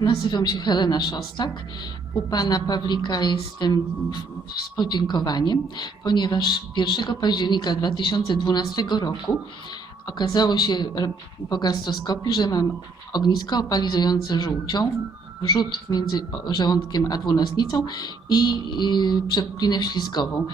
Nazywam się Helena Szostak. U pana Pawlika jestem z podziękowaniem, ponieważ 1 października 2012 roku okazało się po gastroskopii, że mam ognisko opalizujące żółcią, wrzód między żołądkiem a dwunastnicą i y, przepuklinę ślizgową.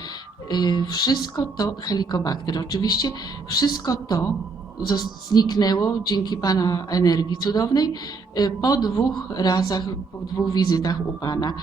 Y, Wszystko to, helikobakter oczywiście, wszystko to zniknęło dzięki Pana energii cudownej y, po dwóch razach, po dwóch wizytach u Pana.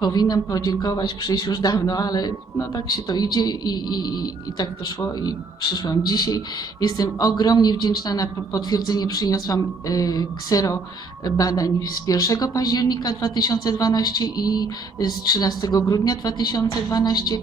Powinnam podziękować, przyjść już dawno, ale no tak się to idzie i, i, i- tak to szło i przyszłam dzisiaj. Jestem ogromnie wdzięczna na po- potwierdzenie. Przyniosłam y, ksero badań z 1 października 2012 i z 13 grudnia 2012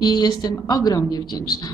i jestem ogromnie wdzięczna.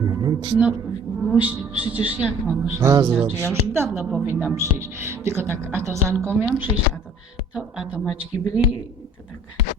Moment. No musi, przecież jak mogę A, inaczej? Ja już dawno powinnam przyjść. Tylko tak, a to z Anką miałam przyjść, a to, to, a to Maćki byli, to tak.